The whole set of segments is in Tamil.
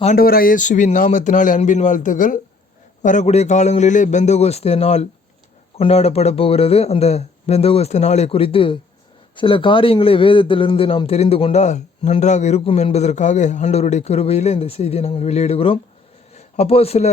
ஆண்டவராய் இயேசுவின் நாமத்தினால் அன்பின் வாழ்த்துக்கள் வரக்கூடிய காலங்களிலே பெந்தகோஸ்தே நாள் கொண்டாடப்பட போகிறது. அந்த பெந்தகோஸ்தே நாளை குறித்து சில காரியங்களை வேதத்திலிருந்து நாம் தெரிந்து கொண்டால் நன்றாக இருக்கும் என்பதற்காக ஆண்டவருடைய கிருபையிலே இந்த செய்தியை நாங்கள் வெளியிடுகிறோம். அப்போ சில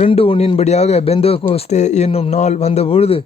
ரெண்டு ஒன்றின்படியாக பெந்தகோஸ்தே என்னும் நாள் வந்தபொழுது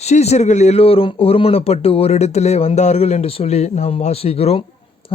சீசர்கள் எல்லோரும் ஒருமனப்பட்டு ஓரிடத்திலே வந்தார்கள் என்று சொல்லி நாம் வாசிக்கிறோம்.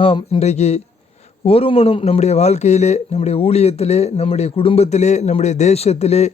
ஆம் இன்றைக்கு ஒருமனம் நம்முடைய வாழ்க்கையிலே நம்முடைய ஊழியத்திலே நம்முடைய குடும்பத்திலே நம்முடைய தேசத்திலே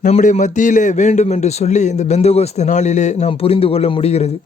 நம்முடைய மத்தியிலே வேண்டும் என்று சொல்லி இந்த பெந்தகோஸ்த நாளிலே நாம் புரிந்து கொள்ள முடிகிறது.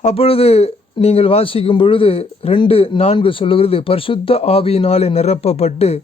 அப்பொழுது நீங்கள் வாசிக்கும் பொழுது ரெண்டு நான்கு சொல்லுகிறது பரிசுத்த ஆவியினாலே நிரப்பப்பட்டு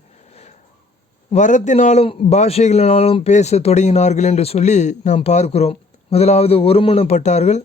வரத்தினாலும் பாஷைகளினாலும் பேச தொடங்கினார்கள் என்று சொல்லி நாம் பார்க்கிறோம். முதலாவது ஒருமனப்பட்டார்கள்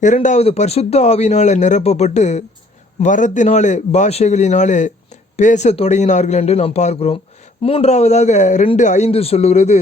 இரண்டாவது பரிசுத்த ஆவியினாலே நிரப்பப்பட்டு வரத்தினாலே பாஷைகளினாலே பேச தொடங்கினார்கள் என்று நாம் பார்க்கிறோம். மூன்றாவதாக ரெண்டு ஐந்து சொல்லுகிறது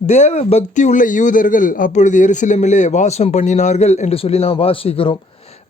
தேவ பக்தி உள்ள யூதர்கள் அப்பொழுது எருசலேமிலே வாசம் பண்ணினார்கள் என்று சொல்லி நாம் வாசிக்கிறோம்.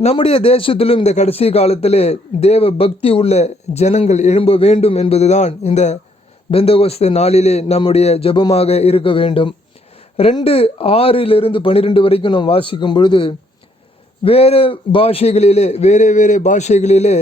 நம்முடைய தேசத்திலும் இந்த கடைசி காலத்திலே தேவ பக்தி உள்ள ஜனங்கள் எழும்ப வேண்டும் என்பதுதான் இந்த பெந்தகோஸ்த நாளிலே நம்முடைய ஜெபமாக இருக்க வேண்டும். ரெண்டு ஆறிலிருந்து பன்னிரெண்டு வரைக்கும் நாம் வாசிக்கும் பொழுது வேறு பாஷைகளிலே வேறு வேறு பாஷைகளிலே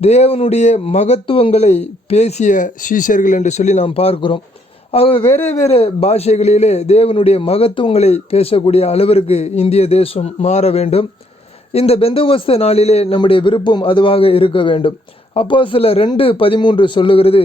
தேவனுடைய மகத்துவங்களை பேசிய சீஷர்கள் என்று சொல்லி நாம் பார்க்கிறோம். ஆக வேறு வேறு பாஷைகளிலே தேவனுடைய மகத்துவங்களை பேசக்கூடிய அளவிற்கு இந்திய தேசம் மாற வேண்டும். இந்த பெந்தவஸ்த நாளிலே நம்முடைய விருப்பம் அதுவாக இருக்க வேண்டும். அப்போ சில ரெண்டு பதிமூன்று சொல்லுகிறது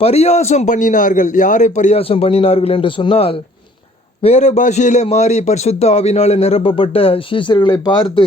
பரியாசம் பண்ணினார்கள். யாரை பரியாசம் பண்ணினார்கள் என்று சொன்னால் வேறு பாஷையிலே மாறி பரிசுத்த ஆவினால் நிரப்பப்பட்ட சீசர்களை பார்த்து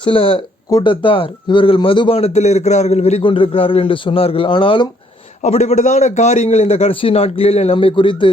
சில கூட்டத்தார். இவர்கள் மதுபானத்தில் இருக்கிறார்கள் வெறிக்கொண்டிருக்கிறார்கள் என்று சொன்னார்கள். ஆனாலும் அப்படிப்பட்டதான காரியங்கள் இந்த கடைசி நாட்களில் நம்மை குறித்து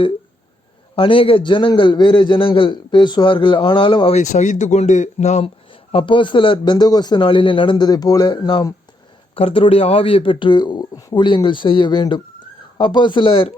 அநேக ஜனங்கள் வேறு ஜனங்கள் பேசுவார்கள். ஆனாலும் அவை சகித்து கொண்டு நாம் அப்போ சிலர் பெந்தகோஸ்த நாளிலே நடந்ததைப் போல நாம் கர்த்தருடைய ஆவியை பெற்று ஊழியங்கள் செய்ய வேண்டும். அப்போ சிலர்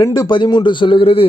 ரெண்டு பதிமூன்று சொல்லுகிறது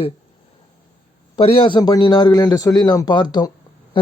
பரியாசம் பண்ணினார்கள் என்று சொல்லி நாம் பார்த்தோம்.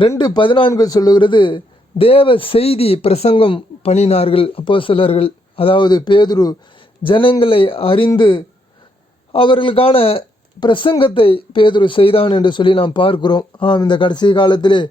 ரெண்டு பதினான்கு சொல்லுகிறது தேவ செய்தி பிரசங்கம் பண்ணினார்கள் அப்போ சிலர்கள் அதாவது பேதுரு ஜனங்களை அறிந்து அவர்களுக்கான பிரசங்கத்தை பேதுரு செய்தான் என்று சொல்லி நாம் பார்க்கிறோம். ஆம் இந்த கடைசி காலத்திலே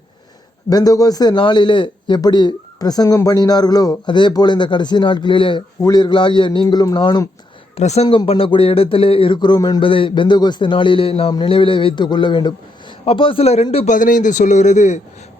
பெந்தகோச நாளிலே எப்படி பிரசங்கம் பண்ணினார்களோ அதே போல் இந்த கடைசி நாட்களிலே ஊழியர்களாகிய நீங்களும் நானும் பிரசங்கம் பண்ணக்கூடிய இடத்திலே இருக்கிறோம் என்பதை பெந்தகோஸ்த நாளிலே நாம் நினைவிலே வைத்து கொள்ள வேண்டும். அப்போ சில ரெண்டு பதினைந்து சொல்லுகிறது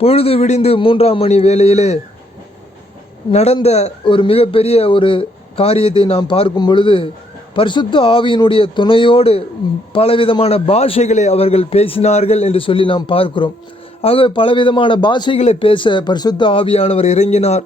பொழுது விடிந்து மூன்றாம் மணி வேளையிலே நடந்த ஒரு மிகப்பெரிய ஒரு காரியத்தை நாம் பார்க்கும் பொழுது பரிசுத்த ஆவியினுடைய துணையோடு பலவிதமான பாஷைகளை அவர்கள் பேசினார்கள் என்று சொல்லி நாம் பார்க்கிறோம். ஆகவே பலவிதமான பாஷைகளை பேச பரிசுத்த ஆவியானவர் இறங்கினார்.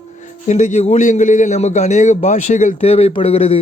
இன்றைக்கு ஊழியங்களிலே நமக்கு அநேக பாஷைகள் தேவைப்படுகிறது.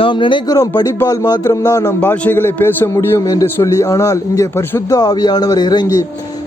நாம் நினைக்கிறோம் படிப்பால் மாத்திரம்தான் நம் பாஷைகளை பேச முடியும் என்று சொல்லி ஆனால் இங்கே பரிசுத்த ஆவியானவர் இறங்கி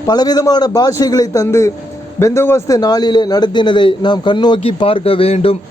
பலவிதமான பாஷைகளை தந்து பெந்தகோஸ்து நாளிலே நடத்தினதை நாம் கண்ணோக்கி பார்க்க வேண்டும்.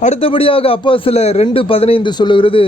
அடுத்தபடியாக அப்போ சில ரெண்டு பதினைந்து சொல்லுகிறது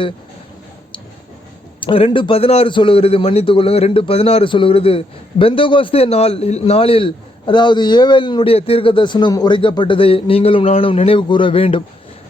ரெண்டு பதினாறு சொல்லுகிறது மன்னித்துக்கொள்ளுங்கள் ரெண்டு பதினாறு சொல்லுகிறது பெந்தகோஸ்தே நாள் நாளில் அதாவது ஏவேலினுடைய தீர்க்க தரிசனம் உரைக்கப்பட்டதை நீங்களும் நானும் நினைவு கூற வேண்டும்.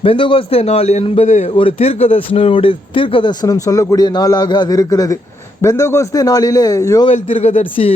பெந்தகோஸ்தே நாள் என்பது ஒரு தீர்க்க தரிசனனுடைய தீர்க்க தரிசனம் சொல்லக்கூடிய நாளாக அது இருக்கிறது. பெந்தகோஸ்தே நாளிலே யோவேல் தீர்க்கதரிசி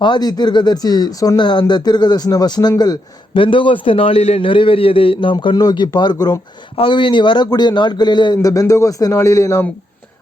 ஆதி தீர்க்கதரிசி சொன்ன அந்த தீர்க்கதர்சன வசனங்கள் பெந்தகோஸ்தே நாளிலே நிறைவேறியதை நாம் கண்ணோக்கி பார்க்கிறோம். ஆகவே நீ வரக்கூடிய நாட்களிலே இந்த பெந்தகோஸ்தே நாளிலே நாம்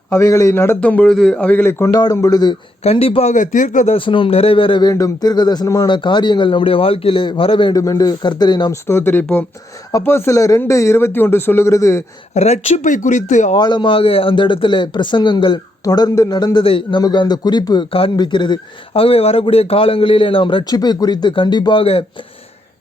அவைகளை நடத்தும் பொழுது அவைகளை கொண்டாடும் பொழுது கண்டிப்பாக தீர்க்க தரிசனம் நிறைவேற வேண்டும். தீர்க்க தரிசனமான காரியங்கள் நம்முடைய வாழ்க்கையிலே வர வேண்டும் என்று கர்த்தரை நாம் ஸ்தோத்தரிப்போம். அப்போ சில ரெண்டு இருபத்தி ஒன்று சொல்லுகிறது ரட்சிப்பை குறித்து ஆழமாக அந்த இடத்துல பிரசங்கங்கள் தொடர்ந்து நடந்ததை நமக்கு அந்த குறிப்பு காண்பிக்கிறது. ஆகவே வரக்கூடிய காலங்களிலே நாம் ரட்சிப்பை குறித்து கண்டிப்பாக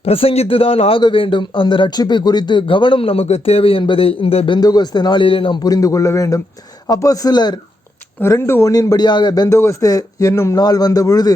பிரசங்கித்து தான் ஆக வேண்டும். அந்த ரட்சிப்பை குறித்து கவனம் நமக்கு தேவை என்பதை இந்த பெந்தகோஸ்த நாளிலே நாம் புரிந்து கொள்ள வேண்டும். அப்போ சிலர் ரெண்டு ஒன்றின்படியாக பெந்தோவஸ்தே என்னும் நாள் வந்த பொழுது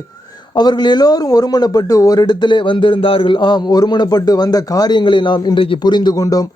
அவர்கள் எல்லோரும் ஒருமனப்பட்டு ஓரிடத்திலே வந்திருந்தார்கள். ஆம் ஒருமனப்பட்டு வந்த காரியங்களை நாம் இன்றைக்கு புரிந்து கொண்டோம்.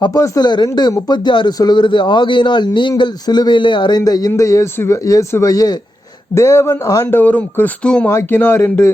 அப்போ சில ரெண்டு முப்பத்தி ஆறு சொல்லுகிறது ஆகையினால் நீங்கள் சிலுவையிலே அறைந்த இந்த இயேசு இயேசுவையே தேவன் ஆண்டவரும் கிறிஸ்துவும் ஆக்கினார் என்று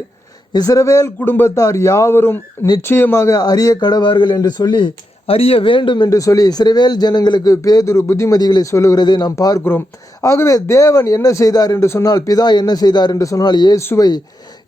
இஸ்ரவேல் குடும்பத்தார் யாவரும் நிச்சயமாக அறிய கடவார்கள் என்று சொல்லி அறிய வேண்டும் என்று சொல்லி சிறைவேல் ஜனங்களுக்கு பேதுரு புத்திமதிகளை சொல்லுகிறதை நாம் பார்க்கிறோம். ஆகவே தேவன் என்ன செய்தார் என்று சொன்னால் பிதா என்ன செய்தார் என்று சொன்னால் இயேசுவை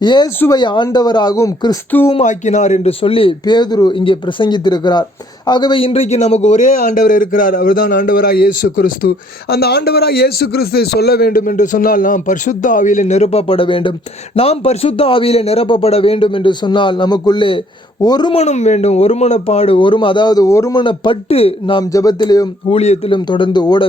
இயேசுவை ஆண்டவராகவும் கிறிஸ்துவும் ஆக்கினார் என்று சொல்லி பேதுரு இங்கே பிரசங்கித்திருக்கிறார். ஆகவே இன்றைக்கு நமக்கு ஒரே ஆண்டவர் இருக்கிறார். அவர்தான் ஆண்டவராக இயேசு கிறிஸ்து. அந்த ஆண்டவராக இயேசு கிறிஸ்துவை சொல்ல வேண்டும் என்று சொன்னால் நாம் பரிசுத்த ஆவியிலே நிரப்பப்பட வேண்டும். நாம் பரிசுத்த ஆவியிலே நிரப்பப்பட வேண்டும் என்று சொன்னால் நமக்குள்ளே ஒருமனம் வேண்டும் ஒருமனப்பாடு ஒரு அதாவது ஒருமனப்பட்டு நாம் ஜெபத்திலும் ஊழியத்திலும் தொடர்ந்து ஓட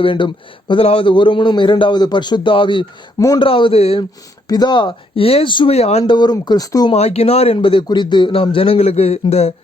வேண்டும். முதலாவது ஒருமனம் இரண்டாவது பர்சுத்தாவி மூன்றாவது பிதா இயேசுவை ஆண்டவரும் கிறிஸ்துவும் ஆக்கினார் என்பதை குறித்து நாம் ஜனங்களுக்கு இந்த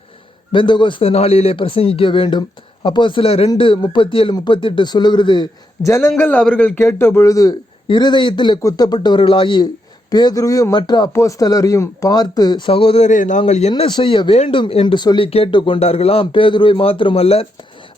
பெந்தகோஸ்த நாளிலே பிரசங்கிக்க வேண்டும். அப்போ சில ரெண்டு முப்பத்தி ஏழு முப்பத்தெட்டு சொல்லுகிறது ஜனங்கள் அவர்கள் கேட்ட பொழுது இருதயத்தில் குத்தப்பட்டவர்களாகி பேதுருவையும் மற்ற அப்போஸ்தலரையும் பார்த்து சகோதரரே நாங்கள் என்ன செய்ய வேண்டும்? என்று சொல்லி கேட்டுக்கொண்டார்களாம். பேதுருவை மாத்திரமல்ல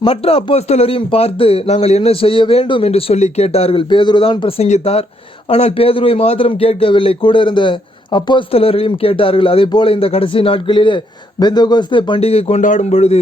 மற்ற அப்போஸ்தலரையும் பார்த்து நாங்கள் என்ன செய்ய வேண்டும்? என்று சொல்லி கேட்டார்கள். பேதுரு தான் பிரசங்கித்தார். ஆனால் பேதுருவை மாத்திரம் கேட்கவில்லை. கூட இருந்த அப்போஸ்தலரையும் கேட்டார்கள். அதே போல் இந்த கடைசி நாட்களிலே பெந்தகோஸ்தே பண்டிகை கொண்டாடும் பொழுது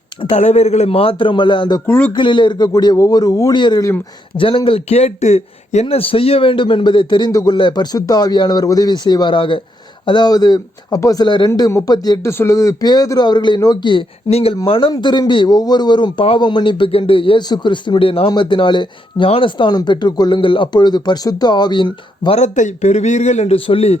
தலைவர்களை மாத்திரமல்ல அந்த குழுக்களில் இருக்கக்கூடிய ஒவ்வொரு ஊழியர்களையும் ஜனங்கள் கேட்டு என்ன செய்ய வேண்டும் என்பதை தெரிந்து கொள்ள பரிசுத்த ஆவியானவர் உதவி செய்வாராக. அதாவது அப்போ சில ரெண்டு முப்பத்தி எட்டு சொல்லுது பேதுரு அவர்களை நோக்கி நீங்கள் மனம் திரும்பி ஒவ்வொருவரும் பாவ மன்னிப்புக்கென்று இயேசு கிறிஸ்துவனுடைய நாமத்தினாலே ஞானஸ்தானம் பெற்றுக்கொள்ளுங்கள். அப்பொழுது பரிசுத்த ஆவியின் வரத்தை பெறுவீர்கள் என்று சொல்லி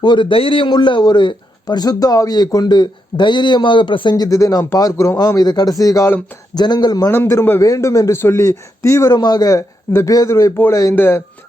ஒரு தைரியமுள்ள ஒரு பரிசுத்த ஆவியை கொண்டு தைரியமாக பிரசங்கித்ததை நாம் பார்க்கிறோம். ஆம் இது கடைசி காலம். ஜனங்கள் மனம் திரும்ப வேண்டும் என்று சொல்லி தீவிரமாக இந்த பேதுருவை போல இந்த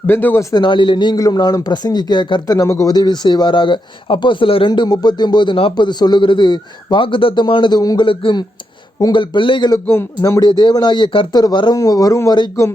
பெந்தகோஸ்த நாளிலே நீங்களும் நானும் பிரசங்கிக்க கர்த்தர் நமக்கு உதவி செய்வாராக. அப்போ சில ரெண்டு முப்பத்தி ஒம்பது நாற்பது சொல்லுகிறது வாக்குத்தத்தமானது உங்களுக்கும் உங்கள் பிள்ளைகளுக்கும் நம்முடைய தேவனாகிய கர்த்தர் வரும் வரும் வரைக்கும்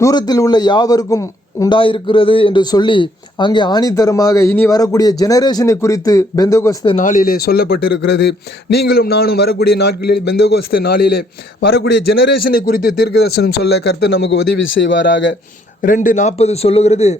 தூரத்தில் உள்ள யாவருக்கும் உண்டாயிருக்கிறது என்று சொல்லி அங்கே ஆணித்தரமாக இனி வரக்கூடிய ஜெனரேஷனை குறித்து பெந்தகோஸ்த நாளிலே சொல்லப்பட்டிருக்கிறது. நீங்களும் நானும் வரக்கூடிய நாட்களில் பெந்தகோஸ்த நாளிலே வரக்கூடிய ஜெனரேஷனை குறித்து தீர்க்கதர்சனம் சொல்ல கர்த்தர் நமக்கு உதவி செய்வாராக. ரெண்டு நாற்பது சொல்லுகிறது.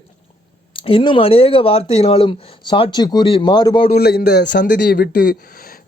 இன்னும் அநேக வார்த்தையினாலும் சாட்சி கூறி மாறுபாடுள்ள இந்த சந்ததியை விட்டு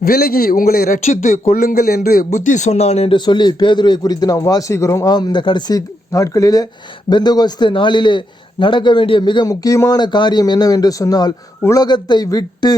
விலகி உங்களை ரட்சித்து கொள்ளுங்கள் என்று புத்தி சொன்னான் என்று சொல்லி பேதுருவை குறித்து நாம் வாசிக்கிறோம். ஆம் இந்த கடைசி நாட்களிலே பெந்தகோஸ்து நாளிலே நடக்க வேண்டிய மிக முக்கியமான காரியம் என்னவென்று சொன்னால் உலகத்தை விட்டு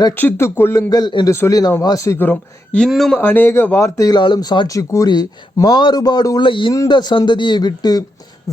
ரட்சித்து கொள்ளுங்கள் என்று சொல்லி நாம் வாசிக்கிறோம். இன்னும் அநேக வார்த்தைகளாலும் சாட்சி கூறி மாறுபாடு உள்ள இந்த சந்ததியை விட்டு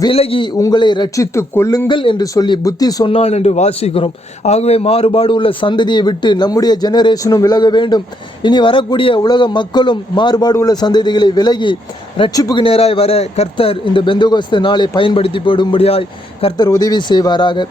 விலகி உங்களை ரட்சித்து கொள்ளுங்கள் என்று சொல்லி புத்தி சொன்னான் என்று வாசிக்கிறோம். ஆகவே மாறுபாடு உள்ள சந்ததியை விட்டு நம்முடைய ஜெனரேஷனும் விலக வேண்டும். இனி வரக்கூடிய உலக மக்களும் மாறுபாடு உள்ள சந்ததிகளை விலகி ரட்சிப்புக்கு நேராய் வர கர்த்தர் இந்த பெந்தகோஸ்த நாளை பயன்படுத்தி போடும்படியாய் கர்த்தர் உதவி செய்வாராக.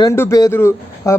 ரெண்டு பேதுரு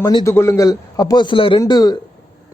மன்னித்து கொள்ளுங்கள். அப்போ சில ரெண்டு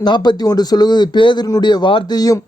நாற்பத்தி ஒன்று சொல்லுவது பேதருனுடைய வார்த்தையும்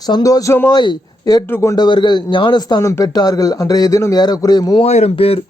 சந்தோஷமாய் ஏற்றுக்கொண்டவர்கள் ஞானஸ்தானம் பெற்றார்கள். அன்றைய தினம் ஏறக்குறைய மூவாயிரம் பேர்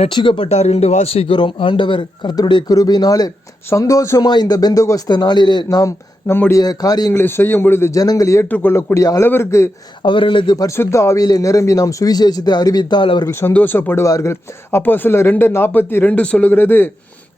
ரட்சிக்கப்பட்டார்கள் என்று வாசிக்கிறோம். ஆண்டவர் கர்த்தருடைய கிருபையினாலே சந்தோஷமாய் இந்த பெந்தகோஸ்த நாளிலே நாம் நம்முடைய காரியங்களை செய்யும் பொழுது ஜனங்கள் ஏற்றுக்கொள்ளக்கூடிய அளவிற்கு அவர்களுக்கு பரிசுத்த ஆவியிலே நிரம்பி நாம் சுவிசேஷத்தை அறிவித்தால் அவர்கள் சந்தோஷப்படுவார்கள். அப்போ சில ரெண்டு நாற்பத்தி ரெண்டு சொல்லுகிறது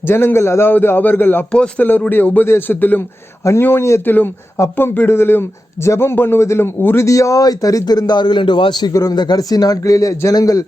ஜனங்கள் அதாவது அவர்கள் அப்போஸ்தலருடைய உபதேசத்திலும் அந்யோன்யத்திலும் அப்பம் பிடுதலும் ஜெபம் பண்ணுவதிலும் உறுதியாய் தரித்திருந்தார்கள் என்று வாசிக்கிறோம். இந்த கடைசி நாட்களிலே ஜனங்கள்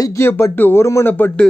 ஐக்கியப்பட்டு ஒருமனப்பட்டு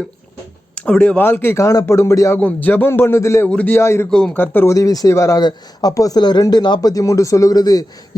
அவருடைய வாழ்க்கை காணப்படும்படியாகவும் ஜெபம் பண்ணுதிலே உறுதியாக இருக்கவும் கர்த்தர் உதவி செய்வாராக. அப்போ சில ரெண்டு நாற்பத்தி மூன்று சொல்லுகிறது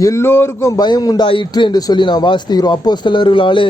எல்லோருக்கும் பயம் உண்டாயிற்று என்று சொல்லி நாம் வாசிக்கிறோம். அப்போ சிலர்களாலே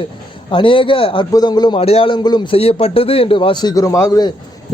அநேக அற்புதங்களும் அடையாளங்களும் செய்யப்பட்டது என்று வாசிக்கிறோம். ஆகவே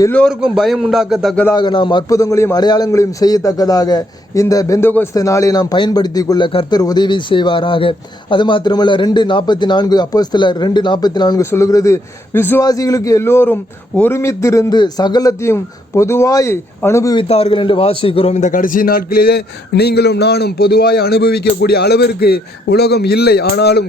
எல்லோருக்கும் பயம் உண்டாக்கத்தக்கதாக நாம் அற்புதங்களையும் அடையாளங்களையும் செய்யத்தக்கதாக இந்த பெந்தகோஸ்த நாளை நாம் பயன்படுத்தி கொள்ள கர்த்தர் உதவி செய்வாராக. அது மாத்திரமல்ல ரெண்டு நாற்பத்தி நான்கு அப்போஸ்தலர் ரெண்டு நாற்பத்தி நான்கு சொல்லுகிறது விசுவாசிகளுக்கு எல்லோரும் ஒருமித்திருந்து சகலத்தையும் பொதுவாய் அனுபவித்தார்கள் என்று வாசிக்கிறோம். இந்த கடைசி நாட்களிலே நீங்களும் நானும் பொதுவாய் அனுபவிக்கக்கூடிய அளவிற்கு உலகம் இல்லை ஆனாலும்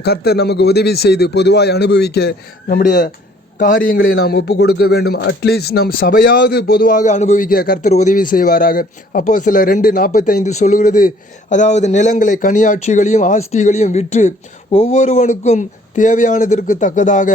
கர்த்தர் நமக்கு உதவி செய்து பொதுவாய் அனுபவிக்க நம்முடைய காரியங்களை நாம் ஒப்பு கொடுக்க வேண்டும் அட்லீஸ்ட் நம் சபையாவது பொதுவாக அனுபவிக்க கர்த்தர் உதவி செய்வாராக. அப்போ சில ரெண்டு நாற்பத்தைந்து சொல்கிறது அதாவது நிலங்களை கனியாட்சிகளையும் ஆஸ்திகளையும் விற்று ஒவ்வொருவனுக்கும் தேவையானதற்கு தக்கதாக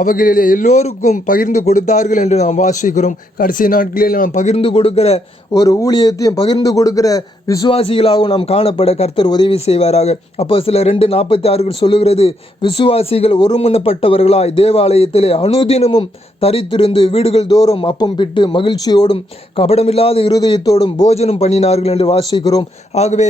அவர்களில் எல்லோருக்கும் பகிர்ந்து கொடுத்தார்கள் என்று நாம் வாசிக்கிறோம். கடைசி நாட்களில் நாம் பகிர்ந்து கொடுக்கிற ஒரு ஊழியத்தையும் பகிர்ந்து கொடுக்கிற விசுவாசிகளாகவும் நாம் காணப்பட கர்த்தர் உதவி செய்வாராக. அப்போ சில ரெண்டு நாற்பத்தி ஆறுகள் சொல்லுகிறது விசுவாசிகள் ஒருமுனப்பட்டவர்களாய் தேவாலயத்திலே அனுதினமும் தரித்திருந்து வீடுகள் தோறும் அப்பம் பிட்டு மகிழ்ச்சியோடும் கபடமில்லாத இருதயத்தோடும் போஜனம் பண்ணினார்கள் என்று வாசிக்கிறோம். ஆகவே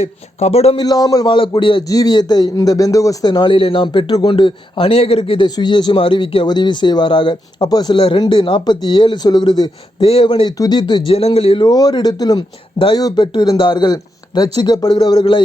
கபடமில்லாமல் வாழக்கூடிய ஜீவியத்தை இந்த பெந்தகோஸ்த நாளிலே நாம் பெற்றுக்கொண்டு அநேகருக்கு இதை சுயேசம் அறிவிக்க உதவி செய்வாராக. அப்போ சில ரெண்டு நாற்பத்தி ஏழு சொல்லுகிறது தேவனை துதித்து ஜனங்கள் எல்லோரிடத்திலும் தயவு பெற்றிருந்தார்கள். ரட்சிக்கப்படுகிறவர்களை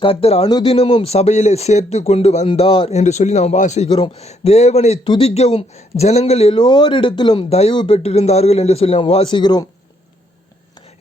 கர்த்தர் அனுதினமும் சபையிலே சேர்த்து கொண்டு வந்தார் என்று சொல்லி நாம் வாசிக்கிறோம். தேவனை துதிக்கவும் ஜனங்கள் எல்லோரிடத்திலும் தயவு பெற்றிருந்தார்கள் என்று சொல்லி நாம் வாசிக்கிறோம்.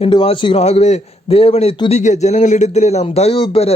என்று வாசிக்கிறோம். ஆகவே தேவனை துதிக்க ஜனங்களிடத்திலே நாம் தயவு பெற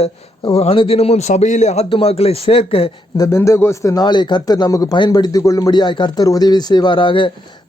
அனுதினமும் சபையிலே ஆத்துமாக்களை சேர்க்க இந்த பெந்தகோஸ்து நாளை கர்த்தர் நமக்கு பயன்படுத்தி கொள்ளும்படியாய் கர்த்தர் உதவி செய்வாராக.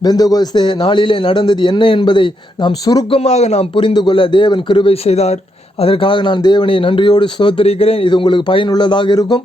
பெந்தகோஸ்தே நாளிலே நடந்தது என்ன என்பதை நாம் சுருக்கமாக நாம் புரிந்து கொள்ள தேவன் கிருபை செய்தார். அதற்காக நான் தேவனை நன்றியோடு ஸ்தோத்திரிக்கிறேன். இது உங்களுக்கு பயனுள்ளதாக இருக்கும்.